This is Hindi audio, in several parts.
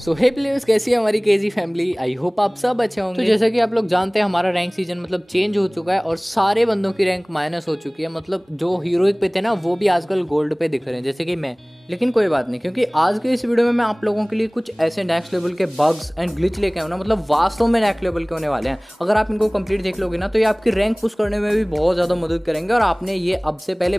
सो हे प्लेयर्स कैसी है हमारी केजी फैमिली आई होप आप सब अच्छे होंगे। तो जैसा कि आप लोग जानते हैं, हमारा रैंक सीज़न मतलब चेंज हो चुका है और सारे बंदों की रैंक माइनस हो चुकी है। मतलब जो हीरोइक पे थे ना, वो भी आजकल गोल्ड पे दिख रहे हैं। जैसे कि मैं लेकिन कोई बात नहीं क्योंकि आज के इस वीडियो में मैं आप लोगों के लिए कुछ ऐसे नेक्स्ट लेवल के बग्स एंड ग्लिच लेके आऊँ ना मतलब वास्तव में नेक्स्ट लेवल के होने वाले हैं। अगर आप इनको कंप्लीट देख लोगे ना तो ये आपकी रैंक पुश करने में भी बहुत ज़्यादा मदद करेंगे और आपने ये अब से पहले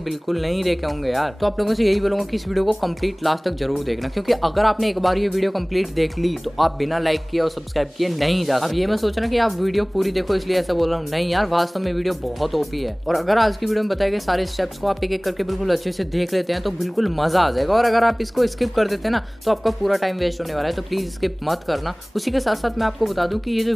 बिल्कुल नहीं देखे होंगे यार। तो आप लोगों से यही बोलूँगा कि इस वीडियो को कंप्लीट लास्ट तक ज़रूर देखना क्योंकि अगर आपने एक बार ये वीडियो कंप्लीट देख ली तो आप बिना लाइक किए और सब्सक्राइब किए नहीं जा अब ये मैं सोच रहा कि आप वीडियो पूरी देखो इसलिए ऐसा बोल रहा हूँ। नहीं यार वास्तव में वीडियो बहुत ओपी है। और अगर आज की वीडियो में बताए गए सारे स्टेप्स को आप एक एक करके बिल्कुल अच्छे से देख लेते हैं तो बिल्कुल मज़ा आ जाएगा। और अगर आप इसको स्किप कर देते हैं ना तो आपका पूरा टाइम वेस्ट होने वाला है तो प्लीज़ स्किप मत करना। उसी के साथ साथ मैं आपको बता दूँ कि ये जो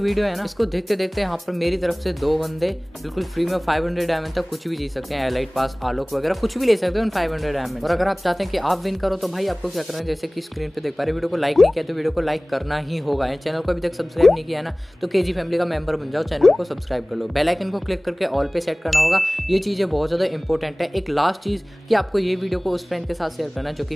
वीडियो है ना, इसको देखते देखते यहाँ पर मेरी तरफ़ से दो बंदे बिल्कुल फ्री में फाइव हंड्रेड डायमंड तक कुछ भी जी सकते हैं एलाइट पास आलोक वगैरह, कुछ भी ले सकते हैं फाइव हंड्रेड डायमंड और अगर आप चाहते हैं कि आप विन करो तो भाई आपको क्या करना है, जैसे कि स्क्रीन पर देख पा रहे वीडियो को लाइक नहीं किया तो वीडियो को लाइक करना ही होगा। चैनल को अभी तक सब्सक्राइब नहीं किया ना तो के फैमिली का मेंबर बन जाओ चैनल को सब्सक्राइब कर लो। बेल आइकन को क्लिक करके ऑल पे सेट करना होगा। ये चीज़ें बहुत ज़्यादा इंपॉर्टेंट है। एक लास्ट चीज़ कि आपको ये वीडियो को उस फ्रेंड के साथ शेयर करना जो कि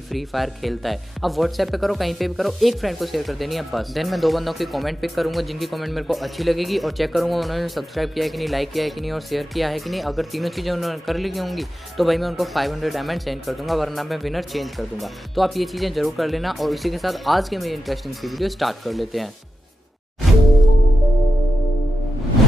फ्री फायर खेलता है। अब व्हाट्सएप पे करो, कहीं पे भी करो, एक फ्रेंड को शेयर कर देनी है, बस। देन मैं दो बंदों की कमेंट पिक करूँगा, जिनकी कमेंट मेरे को अच्छी लगेगी, और चेक करूँगा उन्होंने सब्सक्राइब किया है कि नहीं लाइक किया है कि नहीं, और शेयर किया है कि नहीं। अगर तीनों चीज़ें उन्होंने कर ली होंगी तो भाई मैं उनको फाइव हंड्रेड डायमंड सेंड कर दूँगा, वरना मैं विनर चेंज कर दूँगा। तो आप ये चीज़ें ज़रूर कर लेना, और इसी के साथ आज के मेरी इंटरेस्टिंग सी वीडियो स्टार्ट कर लेते हैं।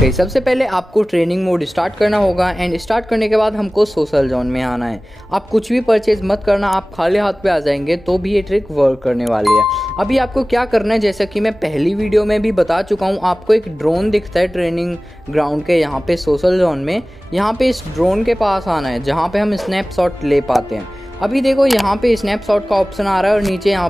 ओके सबसे पहले आपको ट्रेनिंग मोड स्टार्ट करना होगा एंड स्टार्ट करने के बाद हमको सोशल जोन में आना है। आप कुछ भी परचेज मत करना, आप खाली हाथ पे आ जाएँगे तो भी ये ट्रिक वर्क करने वाली है। अभी आपको क्या करना है, जैसा कि मैं पहली वीडियो में भी बता चुका हूँ, आपको एक ड्रोन दिखता है ट्रेनिंग ग्राउंड के यहाँ पे सोशल जोन में। यहाँ पे इस ड्रोन के पास आना है, जहाँ पे हम स्नैपशॉट ले पाते हैं। अभी देखो, यहाँ पे स्नैपशॉट का ऑप्शन आ रहा है और नीचे यहाँ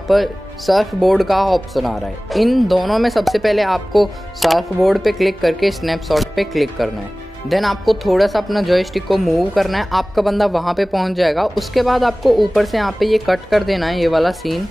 पर सर्फ बोर्ड का ऑप्शन आ रहा है। इन दोनों में सबसे पहले आपको सर्फ बोर्ड पर क्लिक करके स्नैपशॉट पर क्लिक करना है। देन आपको थोड़ा सा अपना जॉयस्टिक को मूव करना है। आपका बंदा वहाँ पे पहुँच जाएगा। उसके बाद आपको ऊपर से यहाँ पे ये कट कर देना है, ये वाला सीन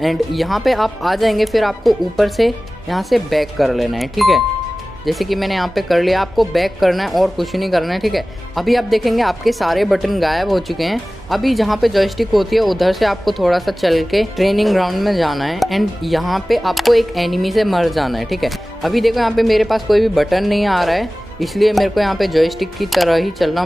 एंड यहाँ पे आप आ जाएँगे, फिर आपको ऊपर से यहाँ से बैक कर लेना है, ठीक है? जैसे कि मैंने यहाँ पे कर लिया, आपको बैक करना है और कुछ नहीं करना है, ठीक है? अभी आप देखेंगे आपके सारे बटन गायब हो चुके हैं। अभी जहाँ पे जॉयस्टिक होती है, उधर से आपको थोड़ा सा चल के ट्रेनिंग ग्राउंड में जाना है एंड यहाँ पे आपको एक एनिमी से मर जाना है, ठीक है? अभी देखो यहाँ पे मेरे पास कोई भी बटन नहीं आ रहा है, इसलिए मेरे को यहाँ पे जॉयस्टिक की तरह ही चलना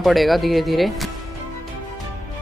पड़ेगा धीरे धीरे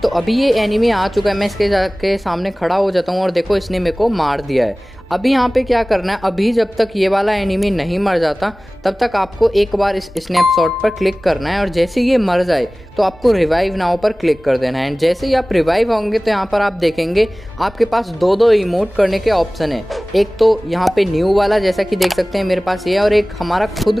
तो अभी ये एनिमी आ चुका है, मैं इसके जाके सामने खड़ा हो जाता हूँ और देखो इसने मेरे को मार दिया है। अभी यहाँ पे क्या करना है? अभी जब तक ये वाला एनिमी नहीं मर जाता, तब तक आपको एक बार इस स्नैपशॉट पर क्लिक करना है और जैसे ये मर जाए तो आपको रिवाइव नाव पर क्लिक कर देना है। एंड जैसे ही आप रिवाइव होंगे तो यहाँ पर आप देखेंगे, आपके पास दो दो इमोट करने के ऑप्शन है। एक तो यहाँ पे न्यू वाला, जैसा कि देख सकते हैं, मेरे पास ये और एक हमारा खुद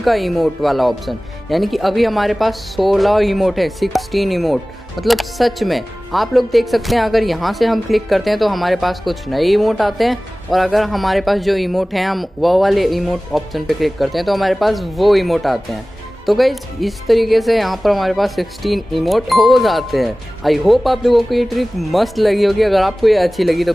का इमोट वाला ऑप्शन यानी कि अभी हमारे पास सोलह इमोट है सिक्सटीन इमोट मतलब सच में आप लोग देख सकते हैं, अगर यहाँ से हम क्लिक करते हैं तो हमारे पास कुछ नए इमोट आते हैं और अगर हमारे पास जो इमोट हैं, हम वो वाले इमोट ऑप्शन पे क्लिक करते हैं तो हमारे पास वो इमोट आते हैं। तो गई इस तरीके से यहाँ पर हमारे पास 16 इमोट हो जाते हैं। आई होप आप लोगों को ये ट्रिक मस्त लगी होगी। अगर आपको ये अच्छी लगी तो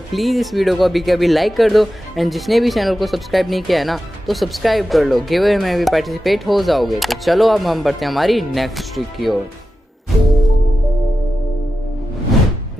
प्लीज़ इस वीडियो को अभी के अभी लाइक कर दो। एंड जिसने भी चैनल को सब्सक्राइब नहीं किया है ना तो सब्सक्राइब कर लो। गिवे में भी पार्टिसिपेट हो जाओगे। तो चलो, अब हम बढ़ते हैं हमारी नेक्स्ट ट्रिक की ओर।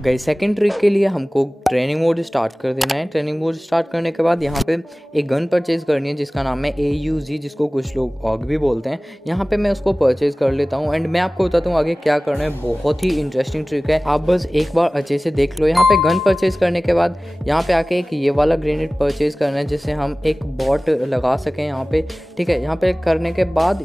गई। सेकेंड ट्रिक के लिए हमको ट्रेनिंग मोड स्टार्ट कर देना है। ट्रेनिंग मोड स्टार्ट करने के बाद यहाँ पे एक गन परचेज करनी है, जिसका नाम है ए यू जी जिसको कुछ लोग ऑग भी बोलते हैं। यहाँ पे मैं उसको परचेज कर लेता हूँ एंड मैं आपको बताता हूँ आगे क्या करना है। बहुत ही इंटरेस्टिंग ट्रिक है। आप बस एक बार अच्छे से देख लो। यहाँ पे गन परचेज करने के बाद यहाँ पे आके एक ये वाला ग्रेनेड परचेज करना है जिससे हम एक बॉट लगा सकें यहाँ पे। ठीक है, यहाँ पे करने के बाद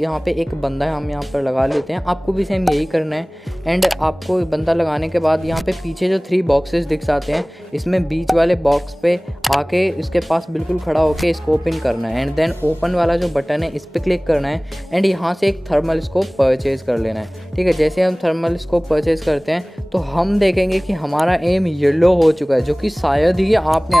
यहाँ पे एक बंदा हम यहाँ पर लगा लेते हैं। आपको भी सेम यही करना है। एंड आपको बंदा लगाने के बाद यहाँ पे पीछे जो थ्री बॉक्सेस दिख जाते हैं, इसमें बीच वाले बॉक्स पे आके इसके पास बिल्कुल खड़ा होके स्कोप इन करना है एंड देन ओपन वाला जो बटन है, इस पर क्लिक करना है एंड यहाँ से एक थर्मल स्कोप परचेज कर लेना है। ठीक है, जैसे हम थर्मल स्कोप परचेज करते हैं तो हम देखेंगे कि हमारा एम येलो हो चुका है, जो कि शायद ही आपने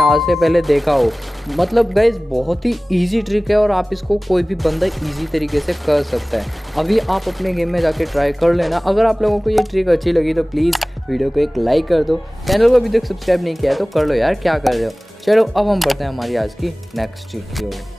आज से पहले देखा हो। मतलब गैस बहुत ही ईजी ट्रिक है और आप इसको कोई भी बंदा ईजी तरीके से कर सकता है। अभी आप अपने गेम में जाके ट्राई कर लेना। अगर आप लोगों को ये ट्रिक अच्छी लगी तो प्लीज़ वीडियो को एक लाइक कर दो। चैनल को अभी तक सब्सक्राइब नहीं किया तो कर लो यार, क्या कर रहे हो? चलो, अब हम बढ़ते हैं हमारी आज की नेक्स्ट ट्रिक की ओर।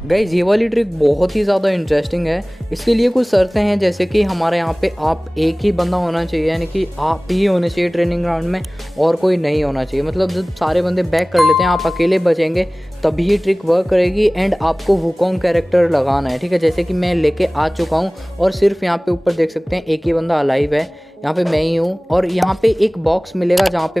गई ये वाली ट्रिक बहुत ही ज़्यादा इंटरेस्टिंग है। इसके लिए कुछ शर्तें हैं, जैसे कि हमारे यहाँ पे आप एक ही बंदा होना चाहिए, यानी कि आप ही होने चाहिए ट्रेनिंग ग्राउंड में, और कोई नहीं होना चाहिए। मतलब जब सारे बंदे बैक कर लेते हैं, आप अकेले बचेंगे तभी ये ट्रिक वर्क करेगी एंड आपको वुकोंग कैरेक्टर लगाना है, ठीक है? जैसे कि मैं लेके आ चुका हूँ और सिर्फ़ यहाँ पे ऊपर देख सकते हैं, एक ही बंदा अलाइव है। यहाँ पे मैं ही हूँ और यहाँ पे एक बॉक्स मिलेगा जहाँ पे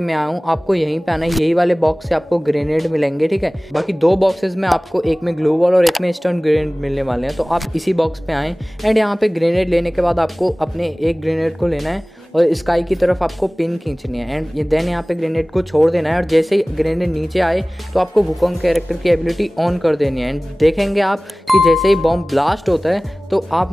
मैं आया हूँ। आपको यहीं पे आना है, यही वाले बॉक्स से आपको ग्रेनेड मिलेंगे, ठीक है? बाकी दो बॉक्सेस में आपको एक में ग्लू बॉल और एक में स्टन ग्रेनेड मिलने वाले हैं। तो आप इसी बॉक्स पे आएँ एंड यहाँ पे ग्रेनेड लेने के बाद आपको अपने एक ग्रेनेड को लेना है। और स्काई की तरफ़ आपको पिन खींचनी है। एंड देन यहाँ पे ग्रेनेड को छोड़ देना है। और जैसे ही ग्रेनेड नीचे आए तो आपको वुकोंग कैरेक्टर की एबिलिटी ऑन कर देनी है। एंड देखेंगे आप कि जैसे ही बॉम्ब ब्लास्ट होता है तो आप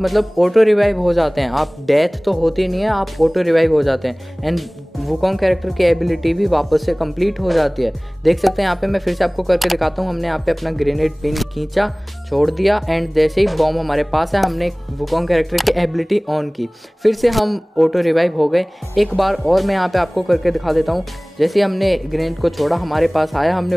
मतलब ऑटो रिवाइव हो जाते हैं। आप डेथ तो होती नहीं है, आप ऑटो रिवाइव हो जाते हैं। एंड वुकोंग कैरेक्टर की एबिलिटी भी वापस से कंप्लीट हो जाती है। देख सकते हैं, यहाँ पे मैं फिर से आपको करके दिखाता हूँ। हमने यहाँ पे अपना ग्रेनेड पिन खींचा। छोड़ दिया। एंड जैसे ही बॉम्ब हमारे पास है हमने वुकोंग कैरेक्टर की एबिलिटी ऑन की। फिर से हम ऑटो रिवाइव हो गए। एक बार और मैं यहाँ पे आपको करके दिखा देता हूँ। जैसे हमने ग्रेनेड को छोड़ा, हमारे पास आया, हमने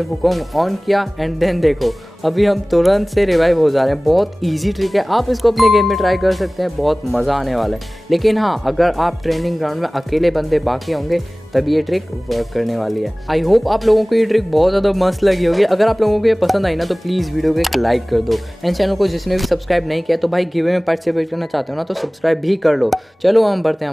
वुकोंग ऑन किया। एंड देन देखो अभी हम तुरंत से रिवाइव हो जा रहे हैं। बहुत ईजी ट्रिक है। आप इसको अपने गेम में ट्राई कर सकते हैं। बहुत मज़ा आने वाला है। लेकिन हाँ अगर आप ट्रेनिंग ग्राउंड में अकेले बंदे बाकी होंगे तभी ये ट्रिक वर्क करने वाली है। आई होप आप लोगों को ये ट्रिक बहुत ज़्यादा मस्त लगी होगी। अगर आप लोगों को ये पसंद आई ना तो प्लीज़ वीडियो को एक लाइक कर दो। एंड चैनल को जिसने भी सब्सक्राइब नहीं किया तो भाई गिवे में पार्टिसिपेट करना चाहते हो ना तो सब्सक्राइब भी कर लो। चलो, हम बढ़ते हैं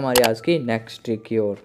हमारी आज की नेक्स्ट ट्रिक की ओर।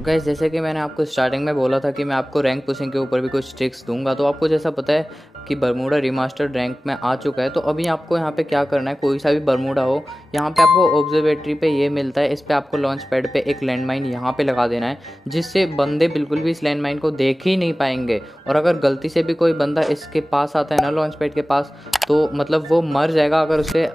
गैस जैसे कि मैंने आपको स्टार्टिंग में बोला था कि मैं आपको रैंक पुशिंग के ऊपर भी कुछ ट्रिक्स दूँगा तो आपको जैसा पता है कि बरमूडा रिमास्टर्ड रैंक में आ चुका है तो अभी आपको यहाँ पे क्या करना है, कोई सा भी बरमूडा हो, यहाँ पे आपको ऑब्जर्वेटरी पे ये मिलता है, इस पर आपको लॉन्च पैड पे एक लैंडमाइन यहाँ पे लगा देना है, जिससे बंदे बिल्कुल भी इस लैंडमाइन को देख ही नहीं पाएँगे। और अगर गलती से भी कोई बंदा इसके पास आता है ना लॉन्च पैड के पास तो मतलब वो मर जाएगा, अगर उसे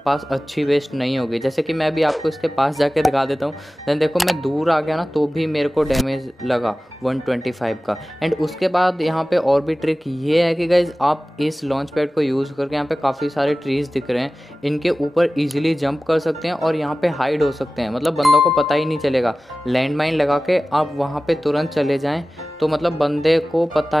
पास अच्छी वेस्ट नहीं होगी। जैसे कि मैं अभी आपको इसके पास जाके दिखा देता हूँ। देन देखो मैं दूर आ गया ना तो भी मेरे को डैमेज लगा 125 का। एंड उसके बाद यहाँ पे और भी ट्रिक ये है कि गाइज़ आप इस लॉन्च पैड को यूज़ करके यहाँ पे काफ़ी सारे ट्रीज दिख रहे हैं। इनके ऊपर ईजिली जंप कर सकते हैं और यहाँ पे हाइड हो सकते हैं। मतलब बंदों को पता ही नहीं चलेगा। लैंडमाइन लगा के आप वहाँ पे तुरंत चले जाएँ। तो मतलब बंदे को पता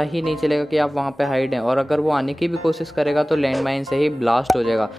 ही नहीं चलेगा कि आप वहाँ पे हाइड हैं। और अगर वो आने की भी कोशिश करेगा तो लैंडमाइन से ही ब्लास्ट हो जाएगा।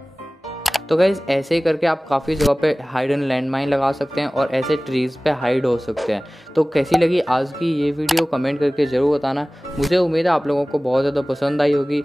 तो गाइज़ ऐसे ही करके आप काफ़ी जगह पे हाइड एंड लैंड माइन लगा सकते हैं और ऐसे ट्रीज़ पे हाइड हो सकते हैं। तो कैसी लगी आज की ये वीडियो कमेंट करके ज़रूर बताना। मुझे उम्मीद है आप लोगों को बहुत ज़्यादा पसंद आई होगी।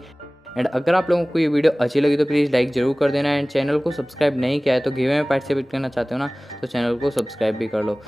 एंड अगर आप लोगों को ये वीडियो अच्छी लगी तो प्लीज़ लाइक ज़रूर कर देना एंड चैनल को सब्सक्राइब नहीं किया है तो गिवे में पार्टिसिपेट करना चाहते हो ना तो चैनल को सब्सक्राइब भी कर लो।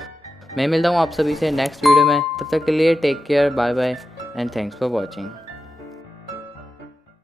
मैं मिलता हूँ आप सभी से नेक्स्ट वीडियो में। तब तक के लिए take care bye bye and thanks for watching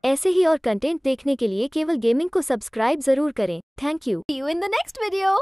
ऐसे ही और कंटेंट देखने के लिए केवल गेमिंग को सब्सक्राइब ज़रूर करें। Thank you you in the next video